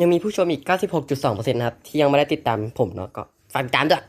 ยังมีผู้ชมอีก 96.2%นะครับ ที่ยังไม่ได้ติดตามผมเนาะก็ฝากติดตามด้วย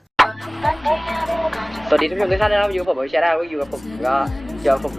สวัสดีทุกคนทุกท่านนะครับอยู่กับผมวิชาดาก็อยู่กับผมก็เดี๋ยวผม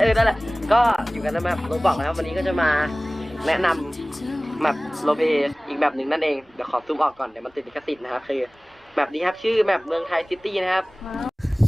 เออนั่นแหละก็อยู่กันนะแมปโรบอกนะครับวันนี้ก็จะมาแนะนำแมปโลเปอีกแบบหนึ่งนั่นเองเดี๋ยวขอซูมออกก่อนเดี๋ยวมันติดลิขสิทธิ์นะครับคือแมปนี้ครับชื่อแมปเมืองไทยซิตี้นะครับ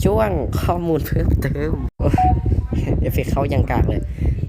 ช่วงข้อมูลเพิ่มเติมเอฟเฟกต์เขายังกากเลย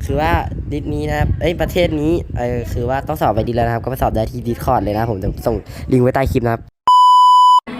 คือว่าดิสนี้นะครับเอ้ยประเทศนี้เออคือว่าต้องสอบไปดีแล้วนะครับ ก็ไปสอบได้ที่ดิสคอร์ดเลยนะผมจะส่งลิงก์ไว้ใต้คลิปนะครับ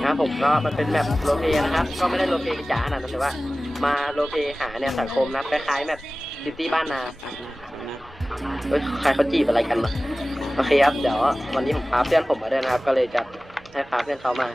นะครับผมก็มันเป็นแบบโลเปนะครับ ก็ไม่ได้โลเปจ๋าขนาดนั้นแต่ว่า มาโลเปหาแนวสังคมนะครับคล้ายๆแบบซิตี้บ้านนาเฮ้ยใครเขาจีบอะไรกันวะโอเคครับเดี๋ยววันนี้ผมพาเพื่อนผมมาด้วยนะครับ ก็เลยจะให้พาเพื่อนเขามา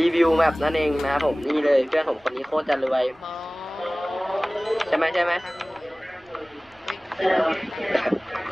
รีวิวแมปนั่นเองนะครับผมนี่เลยเพื่อนผมคนนี้โคตรจะรวยใช่ไหมใช่ไหม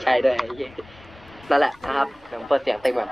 ใช่ด้วยไอ้เหี้ยนั่นแหละนะครับเดี๋ยวผมเปิดเสียงเต็มก่อน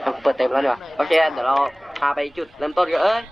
เอาเปิดเต็มแล้วดีกว่าโอเคเดี๋ยวเราพาไปจุดเริ่มต้นกันเอ้ย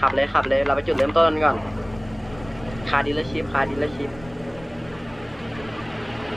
ขับเลยขับเลยเราไปจุดเริ่มต้นกันก่อนคาดีลเลอร์ชิพคาดีลเลอร์ชิพ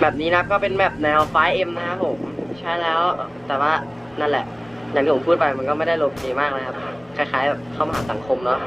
แบบนี้นะก็เป็นแบบแนว 5M นะครับผมใช่แล้วแต่ว่านั่นแหละ อย่างที่ผมพูดไปมันก็ไม่ได้โลเกมากนะครับ คล้ายๆแบบเข้ามาหาสังคมเนาะ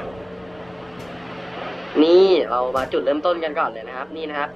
นี่ เรามาจุดเริ่มต้นกันก่อนเลยนะครับ นี่นะครับ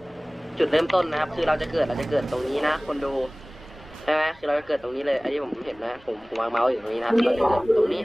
จุดเริ่มต้นนะครับ คือเราจะเกิดเราจะเกิดตรงนี้นะ คนดูใช่ไหมคือเราจะเกิดตรงนี้เลยไอ้ที่ผมเห็นนะผมผมวางเมาส์อยู่ตรงนี้นะครับเราจะเกิดตรงนี้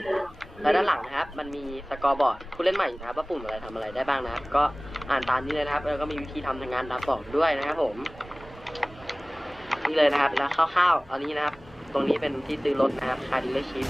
แล้วด้านหลังนะครับ มันมีสกอร์บอร์ดผู้เล่นใหม่นะครับว่าปุ่มอะไรทำอะไรได้บ้างนะครับ ก็อ่านตามนี้เลยนะครับแล้วก็มีวิธีทำทางานรับบอกด้วยนะครับ ผมนี่เลยนะครับแล้วคร่าวๆอันนี้นะครับ ตรงนี้เป็นที่ซื้อรถนะครับคาร์ดิเลชิพ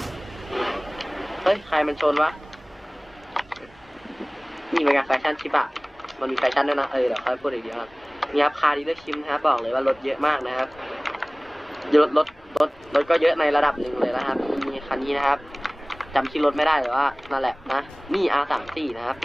เฮ้ยใครมันชนวะนี่เป็นการแฟชั่นชิปอะ มันมีแฟชั่นด้วยนะเออเดี๋ยวค่อยพูดอีกทีครับนี่ครับคาร์ดีเลอร์ชิมนะครับบอกเลยว่ารถเยอะมากนะครับรถรถรถรถก็เยอะในระดับหนึ่งเลยนะครับ มีคันนี้นะครับจำชื่อรถไม่ได้แต่ว่านั่นแหละนะนี่ R34 นะครับ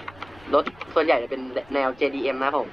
รถส่วนใหญ่จะเป็นแนว JDM นะผม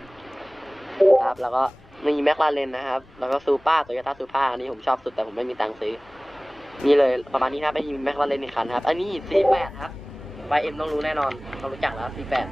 นะครับ แล้วก็มีแมคลาเรนนะครับ แล้วก็ซูเปอร์โตโยต้าซูเปอร์อันนี้ผมชอบสุดแต่ผมไม่มีตังค์ซื้อ นี่เลยประมาณนี้นะครับไม่มีแมคลาเรนอีกคันครับ อันนี้ C8 ครับ y m ต้องรู้แน่นอน ต้องรู้จักแล้ว C8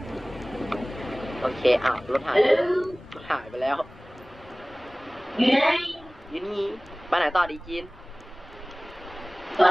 โอเคอ้าวรถหายไปรถหายไปแล้วอยูนี่ไปไหนต่อดีจีนไป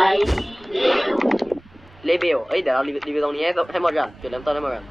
เลเบลเอ้ยเดี๋ยวเรารีวิวรีวิวตรงนี้ให้ให้หมดก่อนจุดเริ่มต้นให้หมดก่อน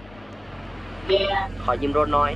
ขอยืมรถน้อย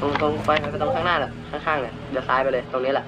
ตรงตรงไปไปตรงข้างหน้าแหละข้างๆเนี่ยเดี๋ยวซ้ายไปเลยตรงนี้แหละ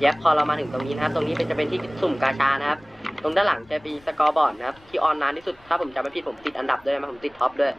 แยบพอเรามาถึงตรงนี้นะครับ ตรงนี้เป็นจะเป็นที่สุ่มกาชานะครับ ตรงด้านหลังจะมีสกอร์บอร์ดนะครับ ที่ออนนานที่สุด ถ้าผมจำไม่ผิดผมติดอันดับด้วยนะผมติดท็อปด้วย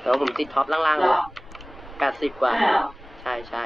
แต่ว่าผมติดท็อปล่างๆเลยแปดสิบกว่า ใช่ใช่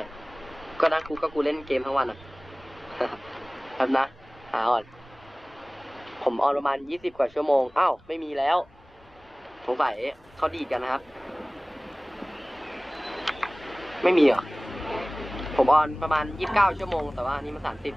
ก็นะกูก็กูเล่นเกมทั้งวันอะครับนะ หาอ่อน ผมออนประมาณยี่สิบกว่าชั่วโมง อ้าว ไม่มีแล้วสงสัยเขาดีดกันนะครับ ไม่มีเหรอ ผมออนประมาณยี่สิบเก้าชั่วโมง แต่ว่านนี้มันสามสิบ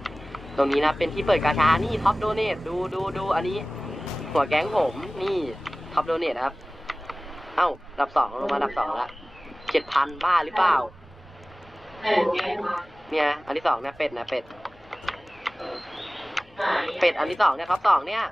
ตรงนี้นะเป็นที่เปิดกาชา นี่ท็อปโดเนทดูดูดูอันนี้ หัวแก๊งผมนี่ท็อปโดเนทนะครับ เอ้าดับสองลงมาดับสองละเจ็ดพันบ้าหรือเปล่า เนี่ย อันที่สองเนี่ยเป็ดนะเป็ด เป็ดอันที่สองเนี่ยท็อปสองเนี่ย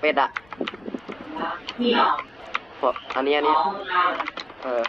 เป็ดอะนี่ออกหัวอันนี้อันนี้ เออ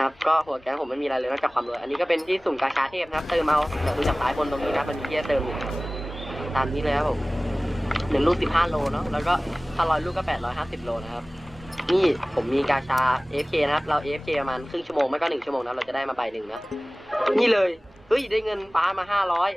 นะครับ ก็หัวแก๊งผมไม่มีอะไรเลยนอกจากความรวย อันนี้ก็เป็นที่สุ่มกาชาเทพนะครับ เติมเอาเดี๋ยวดูจากซ้ายบนตรงนี้นะมันมีที่จะเติมอยู่ตามนี้เลยครับผมหนึ่งลูกสิบห้าโลเนาะ แล้วก็ถ้าร้อยลูกก็แปดร้อยห้าสิบโลนะครับ นี่ผมมีกาชา AFK นะครับ เรา AFK ประมาณครึ่งชั่วโมงไม่ก็หนึ่งชั่วโมงนะเราจะได้มาใบหนึ่งนะ นี่เลย เฮ้ยได้เงินฟ้ามาห้าร้อย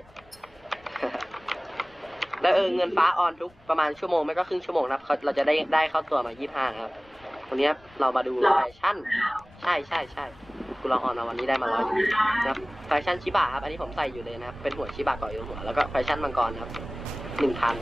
แล้วเออเงินฟ้าออนทุกประมาณชั่วโมงไม่ก็ครึ่งชั่วโมงนะครับเขาเราจะได้ได้เข้าตัวมายี่ห้านะครับวันนี้เรามาดูแฟชั่น ใช่ใช่ใช่ กูลองออนมาวันนี้ได้มาร้อยนะครับแฟชั่นชิบะครับ อันนี้ผมใส่อยู่เลยนะครับ เป็นหัวชิบะเกาะอยู่บนหัว แล้วก็แฟชั่นมังกรครับหนึ่งพัน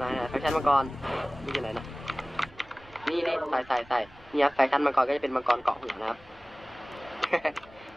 มาแฟชั่นมังกรนี่คืออะไรนะ นี่นี่ใส่ใส่ใส่นี่ครับแฟชั่นมังกรก็จะเป็นมังกรเกาะหัวนะครับ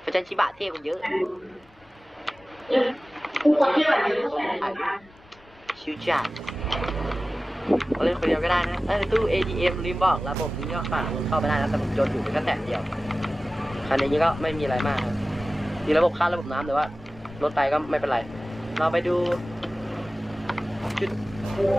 แฟชั่นชิบะเท่กว่าเยอะกูคนที่แบบนี้ถ่ายรูปชิวจัด เราเล่นคนเดียวก็ได้นะเออตู้ ATM ลืมบอกระบบนี้ก็ฝากเงินเข้าไปได้นะแต่ผมจนอยู่เป็นแค่แสนเดียวคันนี้ก็ไม่มีอะไรมากครับมีระบบค่าระบบน้ำแต่ว่ารถไปก็ไม่เป็นไร เราไปดูจุด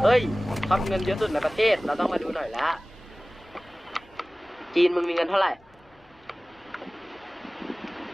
เฮ้ยทำเงินเยอะสุดในประเทศ เราต้องมาดูหน่อยละจีนมึงมีเงินเท่าไหร่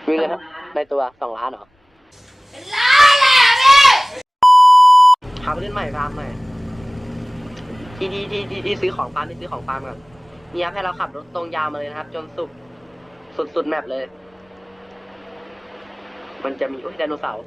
มีเงินเท่าในตัวสองล้านเหรอพาไปเล่นใหม่ฟาร์มใหม่ ที่ที่ที่ที่ที่ซื้อของฟาร์มที่ซื้อของฟาร์มก่อนนี่ครับให้เราขับรถตรงยาวมาเลยนะครับ จนสุดสุดสุดแมปเลย มันจะมีอุ้ยไดโนเสาร์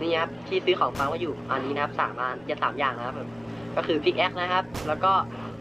นี่ครับที่ซื้อของฟาร์มก็อยู่อันนี้นะครับสามอันจะสามอย่างนะครับผมก็คือพิกแอคนะครับ แล้วก็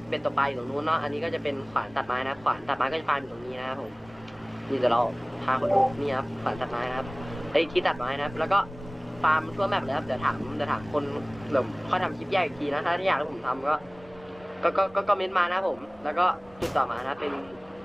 เป็นตัวปลาอยู่ตรงนู้นเนาะอันนี้ก็จะเป็นขวานตัดไม้นะครับขวานตัดไม้ก็จะฟาร์มอยู่ตรงนี้นะครับผมนี่เดี๋ยวเราพาคนดูนี่ครับขวานตัดไม้นะครับไอ้ยที่ตัดไม้นะครับ แล้วก็ฟาร์มทั่วแมปเลยครับเดี๋ยวถามเดี๋ยวถามคนเดี๋ยวค่อยทำคลิปแยกอีกทีนะถ้าอยากให้ผมทำก็ ก็ก็ก็คอมเมนต์มานะผม แล้วก็จุดต่อมานะเป็น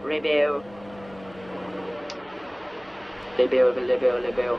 เรเบลเรเบลเป็นเรเบลเรเบล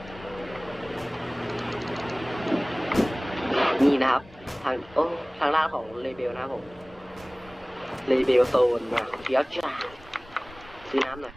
นี่นะครับ ทางโอ้ทางล่างของเรเบลนะครับผมเรเบลโซนมาเฟี้ยวจ้าซื้อน้ำหน่อย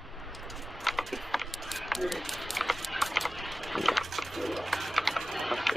โอเค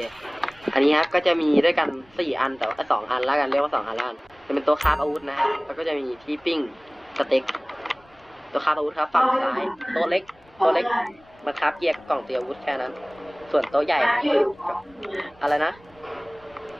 อันนี้ครับก็จะมีด้วยกันสี่อันแต่ว่าสองอันแล้วกันเรียกว่าสองอันแล้วกัน จะเป็นตัวคาบอาวุธนะฮะแล้วก็จะมีที่ปิ้งสเต็กตัวคาบอาวุธครับฝั่งซ้ายโต๊ะเล็กโต๊ะเล็กมาคาบเกียร์กล่องเตรียมอาวุธแค่นั้น ส่วนโต๊ะใหญ่นะคืออะไรนะ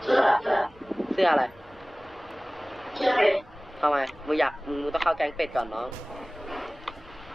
เชื่อเชื่อเสื้ออะไรเชื่อเลยทำไมมึงอยากมึงต้องเข้าแก๊งเป็ดก่อนน้อง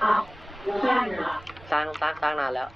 อ้าวแล้วแค่ไหนล่ะสร้างสร้างสร้างนานแล้ว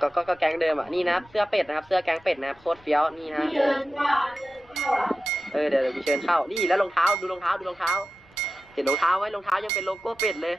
ก็ก็ก็แก๊งเดิมอะนี่นะครับเสื้อเป็ดนะครับ เสื้อแก๊งเป็ดนะครับโคตรเฟี้ยวนี่นะเออเดี๋ยวเดี๋ยวกูเชิญเข้านี่แล้วรองเท้าดูรองเท้าดูรองเท้าเห็นรองเท้าไหมรองเท้ายังเป็นโลโก้เป็ดเลย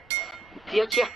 เฟี้ยวเชีย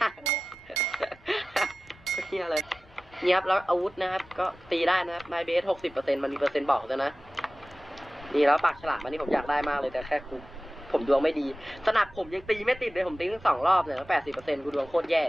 เฮียเลยเนี่ยครับแล้วอาวุธนะครับ ก็ตีได้นะครับไมเบสหกสิบเปอร์เซ็นต์มันมีเปอร์เซ็นต์บอกด้วยนะนี่แล้วปากฉลามอันนี้ผมอยากได้มากเลยแต่แค่กูผมดวงไม่ดี สนับผมยังตีไม่ติดเลยผมตีทั้งสองรอบเนี่ยแล้วแปดสิบเปอร์เซ็นต์กูดวงโคตรแย่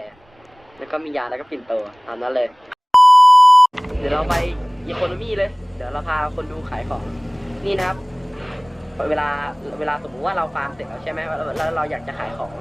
แล้วก็มียาแล้วก็ปิ่นโตตามนั้นเลย ดี๋ยวเราไปอีโคโนมี่เลย เดี๋ยวเราพาคนดูขายของ นี่นะครับ เวลาเวลาสมมุติว่าเราฟาร์มเสร็จแล้วใช่ไหมแล้วเราอยากจะขายของ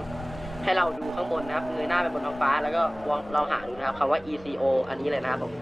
ให้เราดูข้างบนนะครับเงยหน้าไปบนท้องฟ้า แล้วก็ลองเราหาดูนะครับคำว่า ECO อันนี้เลยนะครับผม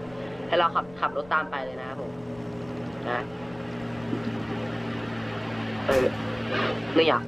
ให้เราขับขับรถตามไปเลยนะครับผมนะเออนี่อะ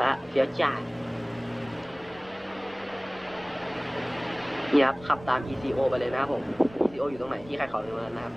นะเฟี้ยจ่ายนี่ครับขับตาม ECO ไปเลยนะครับผม ECO อยู่ตรงไหนที่ใครเขาดูนะครับ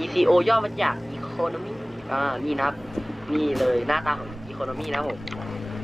ECO ย่อมาจาก Economy อ่านี่นะครับ นี่เลยหน้าตาของ Economy นะผม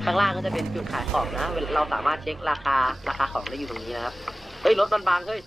ข้างล่างก็จะเป็นจุดขายของนะ เราสามารถเช็คราคาราคาของได้อยู่ตรงนี้นะครับ เฮ้ยรถมันบางเฮ้ย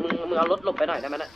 มึงมึงเอารถหลบไปหน่อยได้ไหมนะ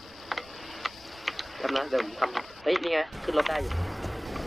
จำนะเดี๋ยวผมทำเฮ้ยนี่ไงขึ้นรถได้อยู่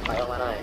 ถอยออกมาหน่อย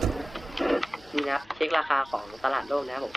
นี่นะครับเช็คราคาของตลาดโลกนะครับผม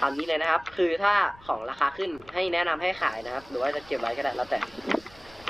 ตามนี้เลยนะครับ คือถ้าของราคาขึ้นให้แนะนำให้ขายนะครับ หรือว่าจะเก็บไว้ก็ได้แล้วแต่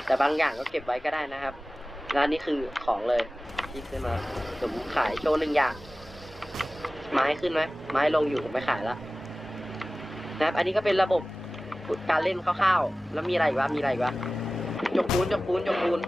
แต่บางอย่างก็เก็บไว้ก็ได้นะครับแล้วนนี้คือของเลยที่ขึ้นมาผมขายโชว์หนึ่งอย่าง ไม้ขึ้นไหมไม้ลงอยู่ผมไม่ขายละนะครับ อันนี้ก็เป็นระบบการเล่นคร่าวๆแล้วมีอะไรอีกวะมีอะไรอีกวะจกปูนจกปูนจกปูน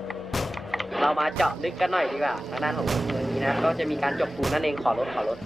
เรามาเจาะลึกกันหน่อยดีกว่าทางด้านของเมืองนี้นะ ก็จะมีการจกปูนนั่นเองขอรถขอรถ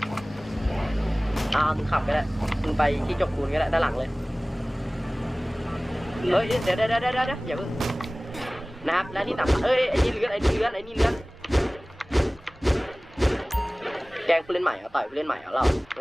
อ่ามึงขับก็ได้มึงไปที่จกปูนก็ได้ด้านหลังเลย เฮ้ยเดี๋ยวเดี๋ยวเดี๋ยวเดี๋ยวเดี๋ยวอย่าเพิ่งนะครับแล้วนี่ต่ำเอ้ย ไอ้นี่เลื่อนไอ้นี่เลื่อนไอ้นี่เลื่อนแกงผู้เล่นใหม่เหรอต่อยผู้เล่นใหม่เหรอเราไป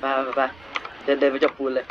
ไปไปเดินเดินไปจบปูนเลย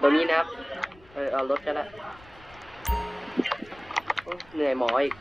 ตรงนี้นะครับ เออเอารถก็ได้โอ้ เหนื่อยหมออีก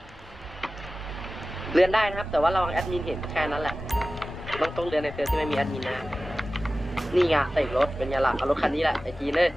เลื่อนได้นะครับ แต่ว่าระวังแอดมินเห็นแค่นั้นแหละ ต้องต้องเลื่อนในเซลที่ไม่มีแอดมินนะ นี่ไงเตะรถเป็นไงล่ะเอารถคันนี้แหละไอจีนเลย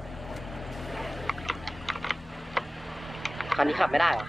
คันนี้ขับไม่ได้เหรอ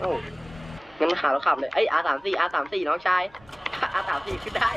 โอ้งั้นหาเรถขับเลยไอ้อาสามสี่อาสามสี่น้องชายอาสามสี่ขึ้นได้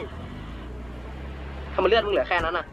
ทำไมเลือนมึงเหลือแค่นั้นน่ะ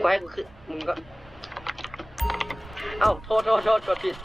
กูให้กูขึ้นมึงก็ เอ้าโทษโทษโทษกดผิด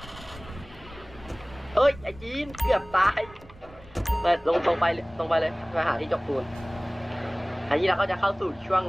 เอ้ยไอ้จีนเกือบตายเปิดลงตรงไปเลยตรงไปเลยไปหาที่จกปูนอันนี้เราก็จะเข้าสู่ช่วง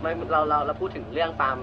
ไม่เราเราเราพูดถึงเรื่องฟาร์ม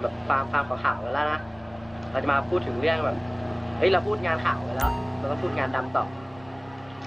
แบบฟาร์มฟาร์มขาวๆแล้วนะเราจะมาพูดถึงเรื่องแบบเฮ้ยเราพูดงานข่าวไปแล้ว เราต้องพูดงานดำต่อ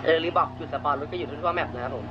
เออรือบอกจุดสปอนรถก็อยู่ทั่วแมปนะครับผม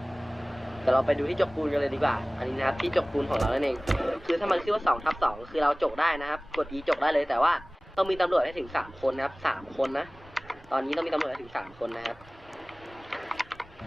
แต่เราไปดูที่จกปูนกันเลยดีกว่า อันนี้นะครับที่จกปูนของเรานั่นเอง คือถ้ามันขึ้นว่าสองทับสองคือเราจกได้นะครับ กด E จกได้เลยแต่ว่า ต้องมีตำรวจให้ถึงสามคนนะครับสามคนนะ ตอนนี้ต้องมีตำรวจให้ถึงสามคนนะครับ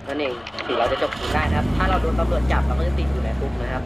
นั่นเองถึงเราจะจบคุกได้นะครับ ถ้าเราโดนตำรวจจับเราก็จะติดอยู่ในคุกนะครับ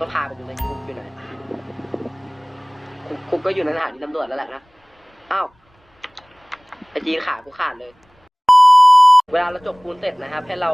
ก็พาไปดูในคุกอยู่ไหนคุกคุกก็อยู่ในสถานีตำรวจแล้วแหละนะอ้าวไอจีขากูขาดเลย เวลาเราจบคูณเสร็จนะครับ ให้เรา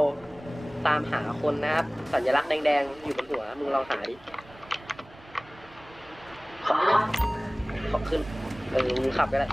ตามหาคนนะครับ สัญลักษณ์แดงๆอยู่บนหัวมึงลองหาดิขอขึ้น เออมึงขับก็ได้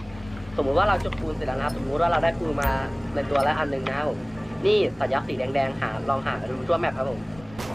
สมมุติว่าเราจบปูนเสร็จแล้วนะครับ สมมุติว่าเราได้ปูนมาในตัวละอันหนึ่งนะครับผมนี่สัญลักษณ์สีแดงๆหาลองหาดูทั่วแมปครับผม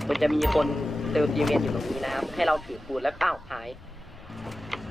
มันจะมีคนเติมดีเมนอยู่ตรงนี้นะครับ ให้เราถือปูนแล้วเป้าวหาย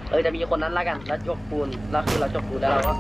เออจะมีคนนั้นละกัน แล้วจบปูนแล้วคือเราจบปูนแล้วเราก็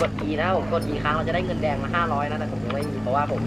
กด E นะครับผมกด E ค้างเราจะได้เงินแดงมาห้าร้อยนะแต่ผมยังไม่มีเพราะว่าผม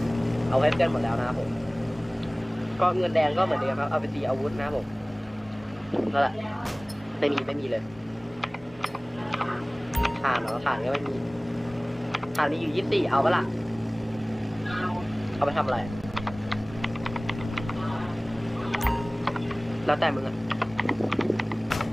เอาให้เพื่อนหมดแล้วนะครับผม ก็เงินแดงก็เหมือนเดิมครับเอาไปตีอาวุธนะครับผมนั่นแหละไม่มีไม่มีเลย ฐานเหรอฐานก็ไม่มีฐานมีอยู่ยี่สิบสี่เอาปะล่ะเอาไปทำอะไร แล้วแต่มึงอะ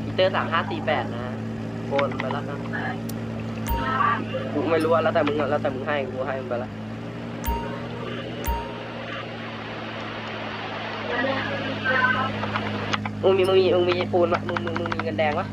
พีเตอร์สามห้าสี่แปดนะโอนไปแล้วนะกูไม่รู้อะแล้วแต่มึงอะแล้วแต่มึงให้กูให้มึงไปละมึงมีมึงมีมึงมีปูนปะมึงมึงมึงมีเงินแดงปะ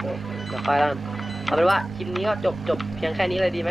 เดี๋ยวไปแล้วเอาเป็นว่าคลิปนี้ก็จบจบเพียงแค่นี้เลยดีไหม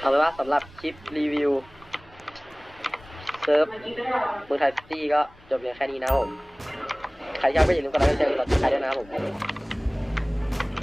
เอาเป็นว่าสำหรับคลิปรีวิวเซิร์ฟเมืองไทยซิตี้ก็จบเพียงแค่นี้นะผมใครชอบก็อย่าลืมกดไลค์กดแชร์กดติดตามด้วยนะครับผม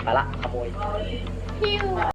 ไปละขโมยฮิว